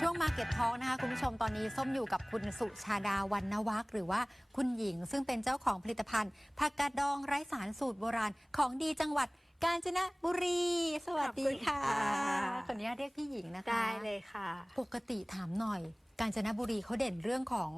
ช่วง Market Talk นะคะคุณผู้ชมตอนนี้ส้มอยู่กับคุณสุชาดาวันนวักหรือว่าคุณหญิงซึ่งเป็นเจ้าของผลิตภัณฑ์ผักกาดดองไร้สารสูตรโบราณของดีจังหวัดกาญจนบุรี สวัสดีค่ะขอบคุณค่ะ ขออนุญาตเรียกพี่หญิงนะคะ ได้เลยค่ะ ปกติถามหน่อย กาญจนบุรีเขาเด่นเรื่องของ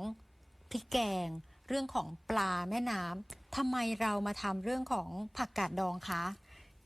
พริกแกง เรื่องของปลาแม่น้ำทำไมเรามาทำเรื่องของผักกาดดองคะ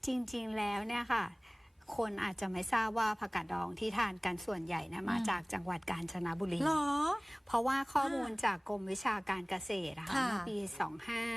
จริงๆ แล้วเนี่ยค่ะ คนอาจจะไม่ทราบว่าผักกาดดองที่ทานกันส่วนใหญ่นะมาอืมจากจังหวัดกาญจนบุรี หรอ เพราะว่าข้อมูลจากกรมวิชาการเกษตรอะค่ะค่ะเมื่อปี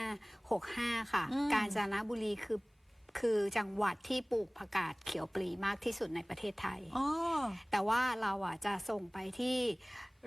2565 ค่ะ อืม กาญจนบุรีคือคือจังหวัดที่ปลูกผักกาดเขียวปลีมากที่สุดในประเทศไทย อ๋อ แต่ว่าเราอะจะส่งไปที่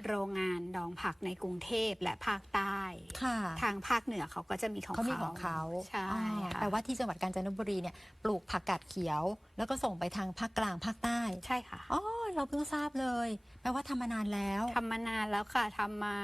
โรงงานดองผักในกรุงเทพและภาคใต้ ค่ะทางภาคเหนือเขาก็จะมีของเขามีของเขาใช่อ๋อค่ะแปลว่าที่จังหวัดกาญจนบุรีเนี่ยปลูกผักกาดเขียว แล้วก็ส่งไปทางภาคกลางภาคใต้ใช่ค่ะอ๋อเราเพิ่งทราบเลย แปลว่าทำมานานแล้วทำมานานแล้วค่ะทำมา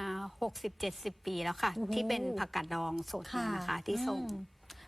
60-70 ปีแล้วค่ะโอ้โหที่เป็นผักกาดดองสดนะคะที่ส่งอืม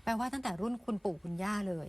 แปลว่าตั้งแต่รุ่นคุณปู่คุณย่าเลย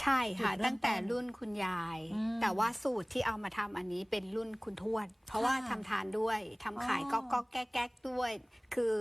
ใช่ค่ะ จุดเริ่มต้นตั้งแต่รุ่นคุณยาย อืมแต่ว่าสูตรที่เอามาทำอันนี้เป็นรุ่นคุณทวด เพราะว่าค่ะทำทานด้วยทำขายอ๋อ ก็ก็แก๊กแก๊กด้วย คือ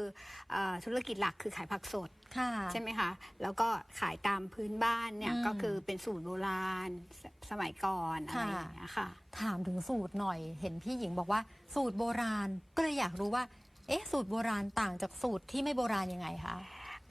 เออธุรกิจหลักคือขายผักสด ค่ะ ใช่ไหมคะ แล้วก็ขายตามพื้นบ้านเนี่ยอืมก็คือเป็นสูตรโบราณสสมัยก่อนอะไรอย่างเงี้ยค่ะ ถามถึงสูตรหน่อย เห็นพี่หญิงบอกว่าสูตรโบราณก็เลยอยากรู้ว่า เอ๊ะสูตรโบราณต่างจากสูตรที่ไม่โบราณยังไงคะ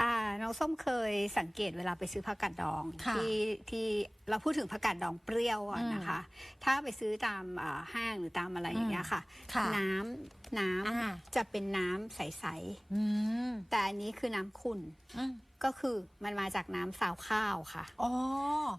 อ่าน้องส้มเคยสังเกตเวลาไปซื้อผักกาดดอง ค่ะ ที่ที่เราพูดถึงผักกาดดองเปรี้ยวอะอืมนะคะ ถ้าไปซื้อตามอ่าห้างหรือตามอะไรอย่างเงี้ยค่ะ ค่ะ น้ำน้ำอ่าจะเป็นน้ำใส อืมๆ แต่อันนี้คือน้ำขุ่นอืมก็คือมันมาจากน้ำสาวข้าวค่ะ อ๋อ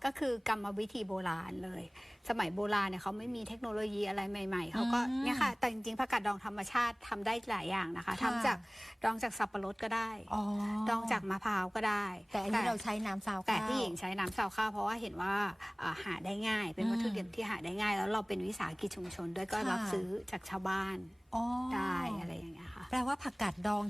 ก็คือกรรมวิธีโบราณเลย สมัยโบราณเนี่ยเขาไม่มีเทคโนโลยีอะไรใหม่ ๆ เขาก็อืมเนี่ยค่ะ แต่จริงๆผักกาดดองธรรมชาติทำได้หลายอย่างนะคะค่ะทำจากดองจากสับปะรดก็ได้ อ๋อดองจากมะพร้าวก็ได้ แต่อันนี้เราใช้น้ำซาวแต่ข้าว ที่หญิงใช้น้ำซาวข้าวเพราะว่าเห็นว่าอ่าหาได้ง่าย เป็นอืมวัตถุดิบที่หาได้ง่าย แล้วเราเป็นวิสาหกิจชุมชนด้วยก็ค่ะรับซื้อจากชาวบ้านอ๋อได้อะไรอย่างเงี้ยค่ะแปลว่าผักกาดดอง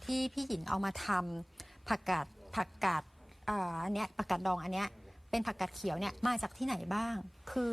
ที่พี่หญิงเอามาทำผักกาดผักกาดอ่าอันเนี้ยผักกาดดองอันเนี้ยเป็นผักกาดเขียวเนี่ยมาจากที่ไหนบ้าง คือ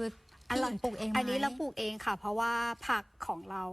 พี่หญิงปลูกเองไหมอันนี้เราปลูกเองค่ะ เพราะว่าผักของเรา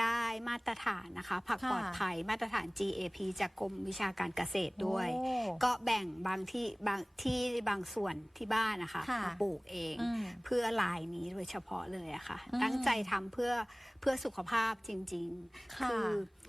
ได้มาตรฐานนะคะ ผักค่ะปลอดภัยมาตรฐาน GAP จากกรมวิชาการเกษตรด้วย โอ้ก็แบ่งบางที่บางที่บางส่วนที่บ้านนะคะค่ะ มาปลูกเอง อืม เพื่อลายนี้โดยเฉพาะเลยอะค่ะ อืมตั้งใจทำเพื่อเพื่อสุขภาพจริงๆค่ะคือ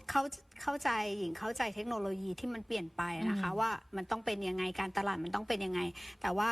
เข้าเข้าใจหญิงเข้าใจเทคโนโลยีที่มันเปลี่ยนไปนะคะ อืม ว่ามันต้องเป็นยังไงการตลาดมันต้องเป็นยังไง แต่ว่า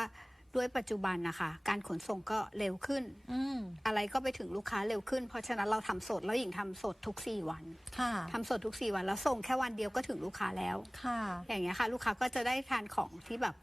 ด้วยปัจจุบันนะคะ การขนส่งก็เร็วขึ้น อืม อะไรก็ไปถึงลูกค้าเร็วขึ้น เพราะฉะนั้นเราทำสดแล้วหญิงทำสดทุก 4 วันค่ะ ทำสดทุก 4 วัน แล้วส่งแค่วันเดียวก็ถึงลูกค้าแล้ว ค่ะ อย่างเงี้ยค่ะ ลูกค้าก็จะได้ทานของที่แบบ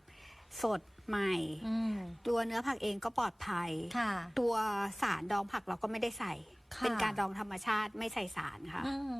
สดใหม่ อืม ตัวเนื้อผักเองก็ปลอดภัย ค่ะ ตัวสารดองผักเราก็ไม่ได้ใส่ ค่ะ เป็นการดองธรรมชาติไม่ใส่สารค่ะ อืม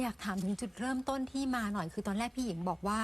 อยากถามถึงจุดเริ่มต้นที่มาหน่อยคือตอนแรกพี่หญิงบอกว่า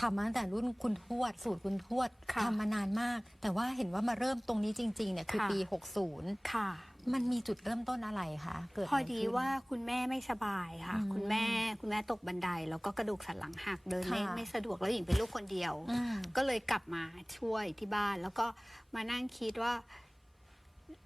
ทำมาตั้งแต่รุ่นคุณทวด สูตรคุณทวดค่ะทำมานานมาก แต่ว่าเห็นว่ามาเริ่มตรงนี้จริงๆเนี่ยคือค่ะ ปี60ค่ะมันมีจุดเริ่มต้นอะไรคะเกิดพออะไรดีขึ้น ว่าคุณแม่ไม่สบายค่ะ อืมคุณแม่คุณแม่ตกบันได แล้วก็กระดูกสันหลังหักเดินไม่ค่ะ ไม่สะดวกแล้วหญิงเป็นลูกคนเดียว อืม ก็เลยกลับมาช่วยที่บ้าน แล้วก็มานั่งคิดว่า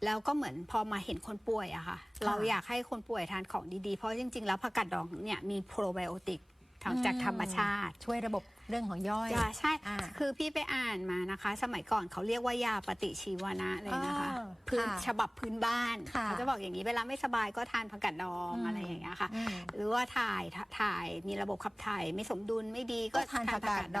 แล้วก็เหมือนพอมาเห็นคนป่วยอะค่ะ เราอยากให้คนป่วยทานของดีๆ เพราะจริงๆ แล้วผักกาดดองเนี่ยมีโปรไบโอติก ทางจากธรรมชาติ ช่วยระบบเรื่องของย่อยจ้ะใช่ อ่าคือพี่ไปอ่านมานะคะ สมัยก่อนเขาเรียกว่ายาปฏิชีวนะเลยนะคะอ่าพื้นค่ะฉบับพื้นบ้านค่ะเขาจะบอกอย่างนี้เวลาไม่สบายก็ทานผักกาดดองอืม อะไรอย่างเงี้ยค่ะ อืมหรือว่าถ่ายถถ่ายมีระบบขับถ่ายไม่สมดุลไม่ดีก็ก็ทานผักกาดด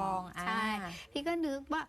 องใช่อ่า พี่ก็นึกว่า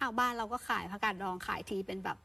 อ้าวบ้านเราก็ขายผักกาดดองขายทีเป็นแบบ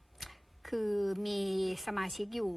คือมีสมาชิกอยู่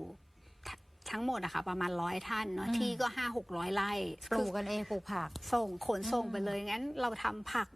ททั้งหมดอะค่ะประมาณร้อยท่านเนาะอืมที่ก็ห้าหกร้อยไร่ปลูกกันเองปลูกผัก ส่งขนส่งอืมไปเลยงั้นเราทำผัก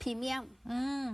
พรีเมียมอืม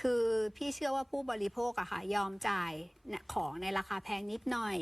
คือพี่เชื่อว่าผู้บริโภคอะค่ะยอมจ่ายเนี่ยของในราคาแพงนิดหน่อย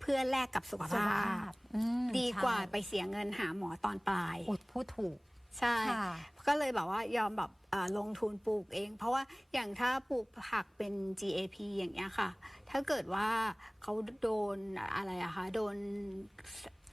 เพื่อแลกกับสุขสุขภาภาพพอืมดีกว่าใช่ไปเสียเงินหาหมอตอนปลายอุดพูดถูก ใช่ ค่ะ ก็เลยแบบว่ายอมแบบเอ่อลงทุนปลูกเอง เพราะว่าอย่างถ้าปลูกผักเป็น GAP อย่างเงี้ยค่ะ ถ้าเกิดว่าเขาโดนอะไรอะคะโดน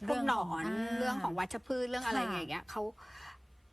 พวกหนอนเรื่องของอ่าเรื่องของวัชพืชเรื่องอะไรค่ะอย่างเงี้ยเขา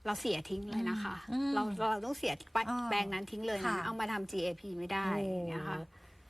เราเสียทิ้งเลยนะคะ อืมเราเราต้องเสียแปอ่าแปลงนั้นทิ้งเลยนะค่ะ เอามาทำ GAP ไม่ได้อย่างเงี้ยค่ะโ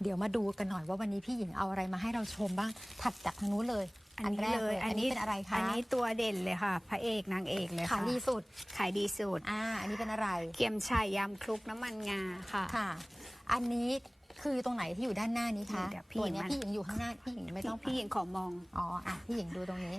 เดี๋ยวมาดูกันหน่อยว่าวันนี้พี่หญิงเอาอะไรมาให้เราชมบ้างถัดจากทางนู้นเลย อันนี้แรกเลย อันนี้เป็นอะไรคะ อันนี้ตัวเด่นเลยค่ะ พระเอกนางเอกเลยขาค่ะยดีสุด ขายดีสุด อ่า อันนี้เป็นอะไร เกี๊ยมฉ่ายยำคลุกน้ำมันงาค่ะ ค่ะ อันนี้คือตรงไหนที่อยู่ด้านหน้านี้คะเดี๋ยวพี่ตัวหญิงเนี้ยมาพี่หญิงอยู่ข้างหน้า พี่หญิงไม่ต้องพี่หญิงขอมอง อ๋อ อะ พี่หญิงดูตรงนี้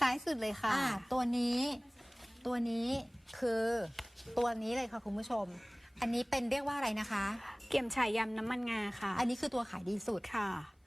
ซ้ายสุดเลยค่ะ อ่า ตัวนี้ ตัวนี้คือตัวนี้เลยค่ะคุณผู้ชม อันนี้เป็นเรียกว่าอะไรนะคะ เกี๊ยมฉ่ายยำน้ำมันงาค่ะ อันนี้คือตัวขายดีสุดค่ะอ่า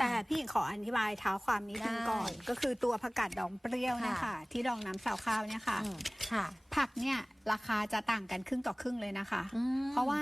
แต่พี่หญิงขออธิบายเท้าความนิดนึงก่อนได้ก็คือตัวผักกาดดองเปรี้ยวเนะค่ะค่ะที่ดองน้ำสาวข้าวเนี่ยค่ะอืมค่ะผักเนี่ยราคาจะต่างกันครึ่งต่อครึ่งเลยนะคะอืมเพราะว่า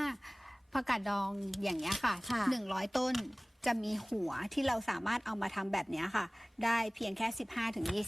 ผักกาดดองอย่างเงี้ยค่ะค่ะหนึ่งร้อยต้น จะมีหัวที่เราสามารถเอามาทำแบบเนี้ยค่ะ ได้เพียงแค่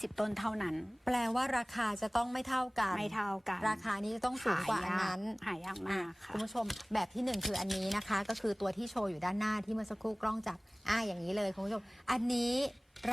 15-20 ต้นเท่านั้น แปลว่าราคาจะต้องไม่เท่ากัน ไม่เท่ากันราคานี้จะต้องสูงกว่าอันนั้นหายากมากค่ะ คุณผู้ชมแบบที่หนึ่งคืออันนี้นะคะ ก็คือตัวที่โชว์อยู่ด้านหน้าที่เมื่อสักครู่กล้องจับอ่าอย่างนี้เลยคุณผู้ชม อันนี้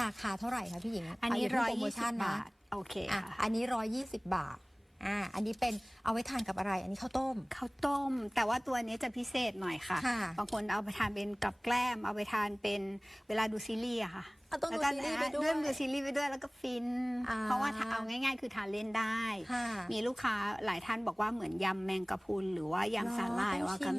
ราคาเท่าไหร่คะพี่หญิงอันนี้เาที่ร้อยโปรโมยี่สิชั่บนนะ บาท โอเคอะค่ะ อันนี้ร้อยยี่สิบบาท อ่า อันนี้เป็นเอาไว้ทานกับอะไร อันนี้ข้าวต้ม ข้าวต้ม แต่ว่าตัวนี้จะพิเศษหน่อยค่ะ ค่ะบางคนเอาไปทานเป็นกับแกล้ม เอาไปทานเป็นเวลาดูซีรีส์อะค่ะเอาต้องดูแล้วก็ซีรีส์ไปด้วยเริ่มดูซีรีส์ไปด้วยแล้วก็ฟิน อ่าเพราะว่าถ้าเอาง่าย ๆ คือทานเล่นได้ ค่ะ มีลูกค้าหลายท่านบอกว่าเหมือนยำแมงกะพรุนหรือว่ายำสาหร่ายต้องวาชิกาม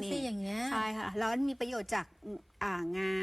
เมสิอย่างเงี้ย ใช่ค่ะ แล้วมีประโยชน์จากอ่างา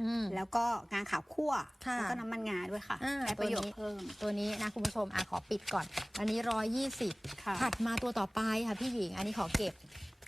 อืมแล้วก็งาขาวคั่ว ค่ะแล้วก็น้ำมันงาด้วยค่ะอ่า ได้ประโยชตัวนี้น์เพิ่ม ตัวนี้นะคุณผู้ชมอะขอปิดก่อน อันนี้ร้อยยี่สิบค่ะ ถัดมาตัวต่อไปค่ะพี่หญิง อันนี้ขอเก็บ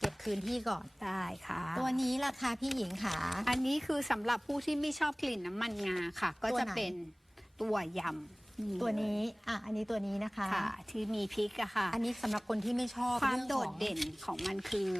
เก็บคืนที่ก่อน ได้ค่ะ ตัวนี้ราคาพี่หญิงค่ะ อันนี้คือสำหรับผู้ที่ไม่ชอบกลิ่นน้ำมันงาค่ะ ก็ตัวจะไหนเป็นตัวยำตัวนี้อะอันนี้ตัวนี้นะคะค่ะ ที่มีพริกอะค่ะ อันนี้สำหรับคนที่ไม่ชอบความรื่องโดขดองเด่นของมันคือ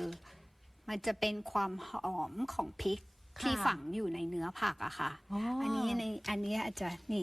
มันจะเป็นความหอมของพริกค่ะที่ฝังอยู่ในเนื้อผักอะค่ะอ๋ออัอันนี้ในอันนี้อาจจะนี่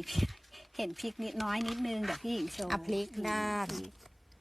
เห็นพริกนิดน้อยนิดนึงเดี๋ยวพี่หญิงโชว์อะพริกด้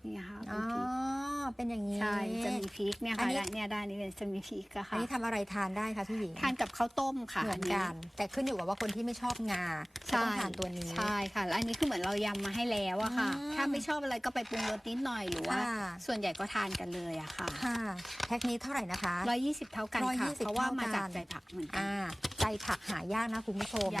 านนี่ค่ะ เป็อ๋นอพริกเป็นอย่างนี้ ใช่จะมีพริกเนี่ยอันค่ะนี้ ด้านเนี่ยด้านนี้จะมีพริกอะอันค่ะนี้ทำอะไรทานได้คะพี่หญิงทานกับข้าวต้มค่ะเหมือนกัน แต่ขึ้นอยู่กับว่าคนที่ไม่ชอบงาก็ใช่ต้องทานตัวนี้ ใช่ค่ะแล้วอันนี้คือเหมือนเรายำมาให้แล้วอะค่ะ อืม ถ้าไม่ชอบอะไรก็ไปปรุงรสนิดหน่อยหรือว่า ค่ะส่วนใหญ่ก็ทานกันเลยอะค่ะค่ะแพ็คนี้เท่าไหร่นะคะ ร้อยยี่สิบเท่ากันค่ะ120เพราะว่ามาจากเท่ากันใจผักเหมือนกัน อ่าใจผักหายากนะคุณผู้ชมย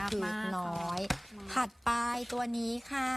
ากคือมากน้อย ค่ะ ถัดไปตัวนี้ค่ะ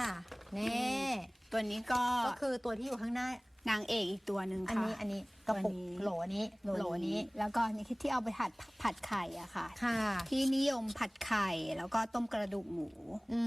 นี่ตัวนี้ก็ ก็คือตัวที่อยู่ข้างหน้า นางเอกอีกตัวหนึ่งอันค่ะ นี้อันนี้กระปุกตัวนี้ โหลนี้โหลนี้แล้วก็อันนี้ที่เอาไปผัดผัดไข่อะค่ะ ค่ะ ที่นิยมผัดไข่แล้วก็ต้มกระดูกหมู อื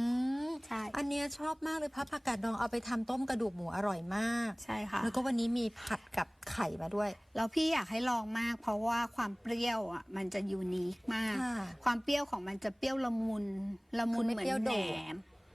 มใช่ อันเนี้ยชอบมากเลยพับผักกาดดองเอาไปทำต้มกระดูกหมูอร่อยมาก ใช่ค่ะ แล้วก็วันนี้มีผัดกับไข่มาด้วย แล้วพี่อยากให้ลองมาก เพราะว่าความเปรี้ยวอะมันจะยูนิคมาก ค่ะความเปรี้ยวของมันจะเปรี้ยวละมุนละมุนคือไม่เหมือเปรี้ยวนแหโดนด ม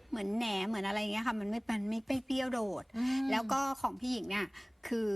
เหมือนแหนมเหมือนอะไรอย่างเงี้ยค่ะมันไม่มันไม่เปรี้ยวโดดอืมแล้วก็ของพี่หญิงเนี่ยคือ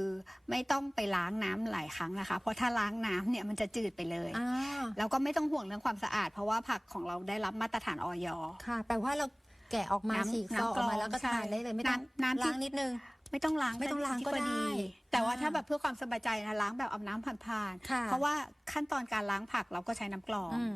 ไม่ต้องไปล้างน้ำหลายครั้งนะคะ เพราะถ้าล้างน้ำเนี่ยมันจะจืดไปเลยอ่าแล้วก็ไม่ต้องห่วงเรื่องความสะอาด เพราะว่าผักของเราได้รับมาตรฐานออยค่ะแต่ว่าเราแกะออกมาน้ำฉีกซอกออกมาแล้วก็ใช่ทานได้เลยไม่ต้องน้ำน้ำที่ล้างนิดนึงไม่ต้องล้างไม่ต้องล้างก็พอได้ แต่ว่าอ่าถ้าแบบเพื่อความสบายใจนะล้างแบบเอาน้ำผ่านค่ะๆเพราะว่าขั้นตอนการล้างผักเราก็ใช้น้ำกรองอืม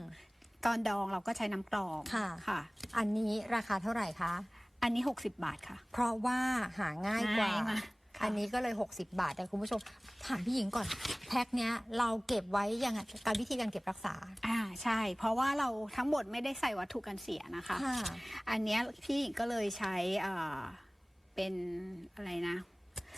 ตอนดองเราก็ใช้น้ำกรองค่ะ ค่ะ อันนี้ราคาเท่าไหร่คะ อันนี้ 60 บาทค่ะ เพราะว่าหาง่ายกว่า ง่ายมากค่ะอันนี้ก็เลย 60 บาทแต่คุณผู้ชม ถามพี่หญิงก่อน แพ็คเนี้ยเราเก็บไว้ยังไงการวิธีการเก็บรักษา อ่าใช่ เพราะว่าเราทั้งหมดไม่ได้ใส่วัตถุกันเสียนะคะค่ะอันเนี้ยพี่หญิงก็เลยใช้อ่าเป็นอะไรนะ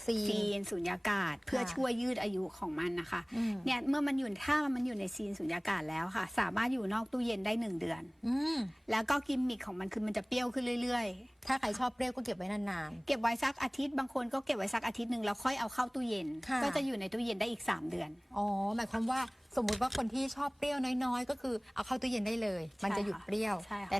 ซีซีนสุญญากาศ เพื่อค่ะช่วยยืดอายุของมันนะคะอืม เนี่ยเมื่อมันอยู่ถ้ามันอยู่ในซีนสุญญากาศแล้วค่ะ สามารถอยู่นอกตู้เย็นได้หนึ่งเดือน อืมแล้วก็กิมมิคของมันคือมันจะเปรี้ยวขึ้นเรื่อยถ้าใครชอบเปรี้ยวก็เก็บไว้นาน ๆ เก็บไว้สักอาทิตย์บางคนก็เก็บไว้สักอาทิตย์หนึ่งแล้วค่อยเอาเข้าตู้เย็น ค่ะ ก็จะอยู่ในตู้เย็นได้อีก 3 เดือน ๆ อ๋อ หมายความว่าสมมุติว่าคนที่ชอบเปรี้ยวน้อยๆ ก็คือเอาเข้าตู้เย็นได้เลย มันจะหยุดเปรี้ยว ใช่ค่ะแต่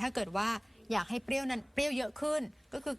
ถ้าเกิดว่าอยากให้เปรี้ยวนั้นเปรี้ยวเยอะขึ้น ก็คือ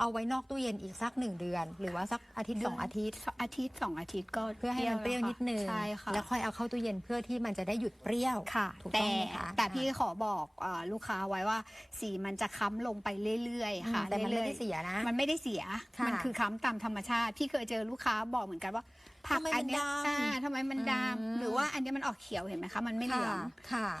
เอาไว้นอกตู้เย็นอีกสักหนึ่งเดือน หรือว่าสักอาทิตย์สองอาทิตย์ อาทิตย์สองอาทิตย์ก็เพื่อให้มันเปรี้ยวนิดนึงใช่ค่ะแล้วค่อยเอาเข้าตู้เย็นเพื่อที่มันจะได้หยุดเปรี้ยวค่ะถูกต้แต่องไหมคะแต่พี่ขอบอกเอ่อลูกค้าไว้ว่าสีมันจะค้ำลงไปเรื่อยอืมๆค่ะแต่มันไม่รื่อได้ๆเสียนะ มันไม่ได้เสียค่ะมันคือค้ำตามธรรมชาติ พี่เคยเจอลูกค้าบอกเหมือนกันว่าผักทำไมมันอันเนี้ยดำอ่าทำไมมันดอืมำหรือว่าอันเนี้ยมันออกเขียวเห็นไหมคะ มันไม่เหลืองค่ะเพ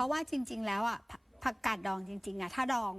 ราะว่าจริง ๆ แล้วอะ ผักผักกาดดองจริงๆอะถ้าดอง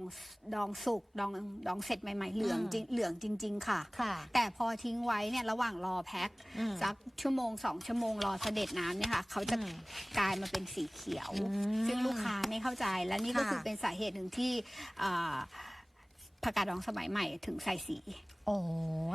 ดองสุกดองดองเสร็จใหม่ๆเหลืองจริงเหลืองจริง ๆ ค่ะ ค่ะ แต่พอทิ้งไว้เนี่ยระหว่างรอแพ็คอืมสักชั่วโมงสองชั่วโมงรอเสด็จน้ำเนี่ยค่ะเขาจะอืมกลายมาเป็นสีเขียว อืมซึ่งลูกค้าไม่เข้าใจและนี่ก็ค่ะ คือเป็นสาเหตุหนึ่งที่อ่า ผักกาดดองสมัยใหม่ถึงใส่สี โอ้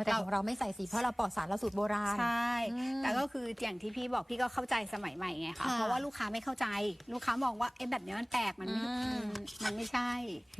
แต่เรา ของเราไม่ใส่สีเพราะเราปลอดสารเราสูตรโบราณ ใช่ อืมแต่ก็คืออย่างที่พี่บอกพี่ก็เข้าใจสมัยใหม่ไงคะค่ะเพราะว่าลูกค้าไม่เข้าใจ ลูกค้ามองว่าไอ้แบบเนี้ยมันแปลกมันไม่อืมมันมันไม่ใช่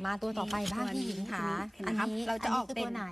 มาตัวต่อไปบ้างตัวนี้พี่หญิงค่ะเห็นไหมครับนี้เราจะออกนนี้คืเป็น ตัวไหน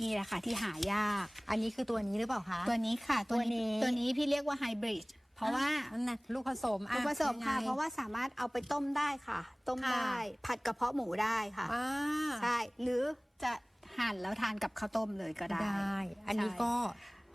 นี่แหละค่ะที่หายาก อันนี้คือตัวนี้หรือเปล่าคะ ตัวนี้ค่ะตัวนี้ตัวนี้ ตัวนี้พี่เรียกว่าไฮบริด เพราะว่าอันนั้นลูกผสมอะลูกผสมค่ะ ยังไง เพราะว่าสามารถเอาไปต้มได้ค่ะ ต้มค่ะ ได้ ผัดกระเพาะหมูได้ค่ะอ่าใช่หรือจะหั่นแล้วทานกับข้าวต้มเลยก็ได้ ได้ อันนี้ใช่ก็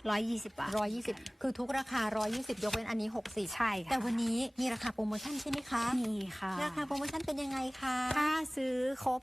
ร้อยยี่สิบบาท 120 คือทุกราคา 120 ยกเว้นอันนี้ 60 ใช่ค่ะ แต่วันนี้มีราคาโปรโมชั่นใช่ไหมคะมีค่ะ ราคาโปรโมชั่นเป็นยังไงคะ ถ้าซื้อครบ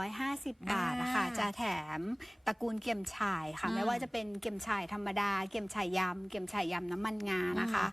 350 บาทนะคะอ่าจะแถมตระกูลเกียมฉ่ายค่ะอืมไม่ว่าจะเป็นเกียมฉ่ายธรรมดา เกียมฉ่ายยำ เกียมฉ่ายยำน้ำมันงานะคะ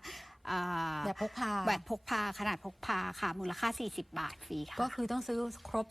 อ่าแบบพกพาแบบพกพาขนาดพกพาค่ะ มูลค่า 40 บาทฟรีค่ะ ก็คือต้องซื้อครบ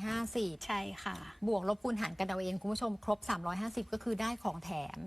350 ใช่ค่ะ บวกลบคูณหารกันเอาเอง คุณผู้ชมครบ 350 ก็คือได้ของแถม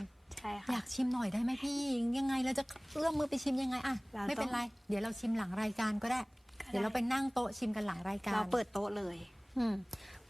ใช่อค่ะยากชิมหน่อยได้ไหมพี่หญิงยังไงเราจะเอื้อมมือไปชิมยังไงอะเราไม่เป็นต้องไร เดี๋ยวเราชิมหลังรายการก็ได้ ก็ได้ เดี๋ยวเราไปนั่งโต๊ะชิมกันหลังรายการเราเปิดโต๊ะเลยอืม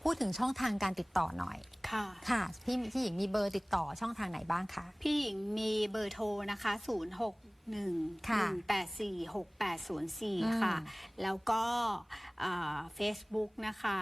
พูดถึงช่องทางการติดต่อหน่อย ค่ะ ค่ะ พี่พี่หญิงมีเบอร์ติดต่อช่องทางไหนบ้างคะ พี่หญิงมีเบอร์โทรนะคะ 0 6 1 ค่ะ1 8 4 6 8 0อืม4ค่ะแล้วก็เฟซบุ๊กนะคะ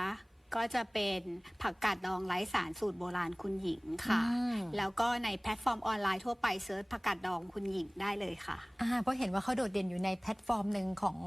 ก็จะเป็นผักกาดดองไร้สารสูตรโบราณคุณหญิงค่ะ อืม แล้วก็ในแพลตฟอร์มออนไลน์ทั่วไปเซิร์ชผักกาดดองคุณหญิงได้เลยค่ะ อ่าเพราะเห็นว่าเขาโดดเด่นอยู่ในแพลตฟอร์มหนึ่งของ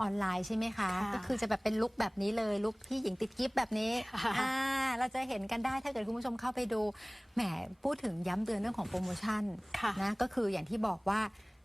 ออนไลน์ใช่ไหมคะ ค่ะก็คือจะแบบเป็นลุคแบบนี้เลยลุคพี่หญิงติดกิฟต์แบบนี้ค่ะ อ่าเราจะเห็นกันได้ถ้าเกิดคุณผู้ชมเข้าไปดูแหมพูดถึงย้ำเตือนเรื่องของโปรโมชั่นค่ะ นะก็คืออย่างที่บอกว่า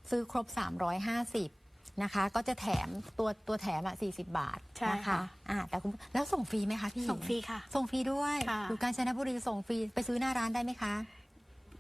ซื้อครบ 350 นะคะ ก็จะแถมตัวตัวแถมอะ40 บาทใช่นะคะค่ะอ่าแต่คุณแล้วส่งฟรีไหมคะพี่หญิงส่งฟรีค่ะ ส่งฟรีด้วยค่ะ อยู่กาญจนบุรีส่งฟรีไปซื้อหน้าร้านได้ไหมคะ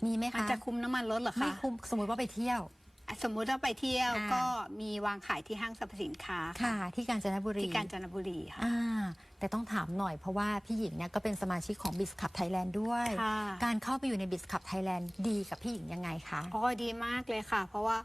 มีไหมมันคะจะคุ้มน้ำมันลดเหรอไม่คะคุ้มสมมติว่าไปเที่ยว อะสมมุติว่าไปเที่ยวอ่า ก็มีวางขายที่ห้างสรรพสินค้าค่ะ ที่กาญจนบุรีที่กาญจนบุรีค่ะ อ่า แต่ต้องถามหน่อยเพราะว่าพี่หญิงเนี่ยก็เป็นสมาชิกของบิสคับไทยแลนด์ด้วย ค่ะ การเข้าไปอยู่ในบิสคับไทยแลนด์ดีกับพี่หญิงยังไงคะ อ๋อดีมากเลยค่ะ เพราะว่า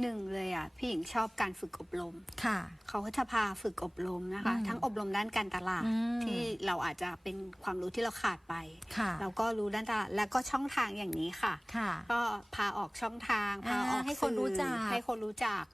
หนึ่งเลยอะพี่หญิงชอบการฝึกอบรม ค่ะ เขาก็จะพาฝึกอบรมนะคะ อืมทั้งอบรมด้านการตลาด อืม ที่เราอาจจะเป็นความรู้ที่เราขาดไป ค่ะเราก็รู้ด้านตลาดแล้วก็ช่องทางอย่างนี้ค่ะ ค่ะ ก็พาออกช่องทางพาออกอ่าให้คนรู้จักสื่อให้คนรู้จัก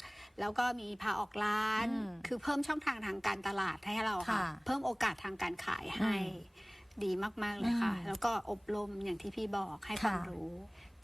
แล้วก็มีพาออกร้านอืมคือเพิ่มช่องทางทางการตลาดให้เราค่ะค่ะเพิ่มโอกาสทางการขายให้อืมดีมาก ๆ เลยค่ะอืมแล้วก็อบรมอย่างที่พี่บอกให้ค่ะความรู้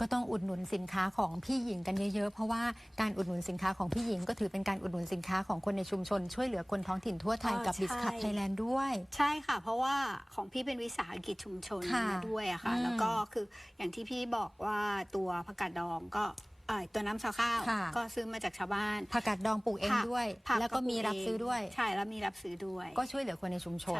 ก็ต้องอุดหนุนสินค้าของพี่หญิงกันเยอะๆ เพราะว่าการอุดหนุนสินค้าของพี่หญิง ก็ถือเป็นการอุดหนุนสินค้าของคนในชุมชน ช่วยเหลือคนท้องถิ่นทั่วไทยอ๋อกับใช่บิสคับไทยแลนด์ด้วย ใช่ค่ะ เพราะว่าของพี่เป็นวิสาหกิจชุมชนค่ะมาด้วยอะค่ะอืมแล้วก็คืออย่างที่พี่บอกว่าตัวผักกาดดองก็เอ่อตัวน้ำซาวข้าว ค่ะ ก็ซื้อมาจากชาวบ้าน ผักกาดดองปลูกเองผักด้วย ผัแล้วก็มีปลูรับเงซื้อด้วย ใช่แล้วมีรับซื้อด้วย ก็ช่วยเหลือคนในชุมชน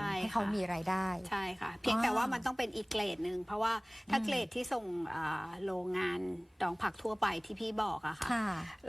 ใช่ให้เขาค่ะ มีรายได้ ใช่ค่ะ เพียงแต่ว่ามันต้องเป็นอีกเกรดหนึ่งเพราะว่าถ้าอืมเกรดที่ส่งอ่าโรงงานดองผักทั่วไปที่พี่บอกอะค่ะ ค่ะ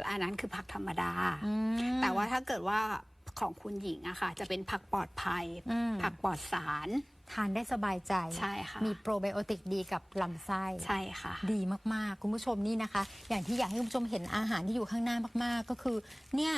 อันนั้นคือผักธรรมดา อืม แต่ว่าถ้าเกิดว่าของคุณหญิงอะค่ะ จะเป็นผักปลอดภัย อืม ผักปลอดสาร ทานได้สบายใจ ใช่ค่ะ มีโปรไบโอติกดีกับลำไส้ ใช่ค่ะ ดีมาก ๆ คุณผู้ชมนี่นะคะ อย่างที่อยากให้คุณผู้ชมเห็นอาหารที่อยู่ข้างหน้ามาก ๆ ก็คือเนี่ย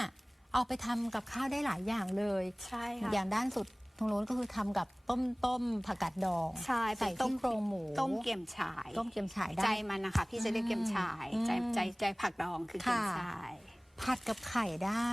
เอาไปทำกับข้าวได้หลายอย่างเลย ใช่ค่ะ อย่างด้านสุดตรงโน้นก็คือทำกับต้มต้มผักกาดดองใช่เป็นใส่ต้ที่มโครงหมูต้มเกี๊ยมฉายต้มเกี๊ยมฉายได้ใจมันนะคะ พี่จะเรียกเกี๊ยมฉาย อืมใจใจใจผักดองคือเกี๊ยมค่ะ ฉาย ผัดกับไข่ได้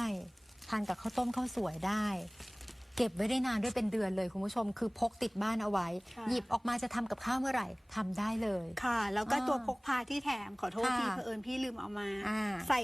ทานกับข้าวต้มข้าวสวยได้ เก็บไว้ได้นานด้วยเป็นเดือนเลยคุณผู้ชม คือพกติดบ้านเอาไว้ ค่ะ หยิบออกมาจะทำกับข้าวเมื่อไหร่ทำได้เลย ค่ะ แล้วก็อ่าตัวพกพาที่แถมขอโทษค่ะที่เผอิญพี่ลืมเอามา อ่า ใส่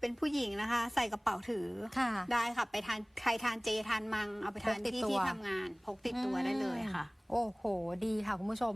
เป็นผู้หญิงนะคะ ใส่กระเป๋าถือ ค่ะ ได้ค่ะ ไปทานใครทานเจทานมัง เอาไปทานพกติดที่ตัว ที่ทำงาน พกติดตัวได้เลยค่ะ โอ้โห ดีค่ะคุณผู้ชม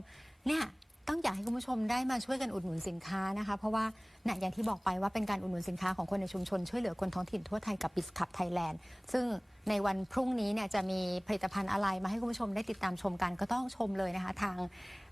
เนี่ยต้องอยากให้คุณผู้ชมได้มาช่วยกันอุดหนุนสินค้านะคะ เพราะว่าเนี่ยอย่างที่บอกไปว่าเป็นการอุดหนุนสินค้าของคนในชุมชนช่วยเหลือคนท้องถิ่นทั่วไทยกับบิสคับไทยแลนด์ซึ่ง ในวันพรุ่งนี้เนี่ยจะมีผลิตภัณฑ์อะไรมาให้คุณผู้ชมได้ติดตามชมกันก็ต้องชมเลยนะคะ ทาง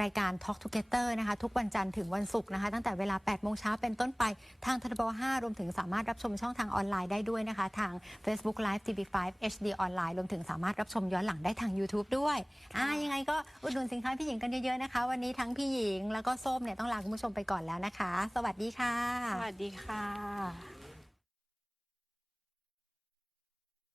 รายการ Talk Together นะคะ ทุกวันจันทร์ถึงวันศุกร์นะคะ ตั้งแต่เวลา 8 โมงเช้าเป็นต้นไปทางทบ5รวมถึงสามารถรับชมช่องทางออนไลน์ได้ด้วยนะคะ ทาง Facebook Live TV5 HD ออนไลน์รวมถึงสามารถรับชมย้อนหลังได้ทาง YouTube ด้วยอ่ายังไงก็อุดหนุนสินค้าพี่หญิงกันเยอะๆนะคะ วันนี้ทั้งพี่หญิงแล้วก็ส้มเนี่ยต้องลาคุณผู้ชมไปก่อนแล้วนะคะ สวัสดีค่ะ สวัสดีค่ะ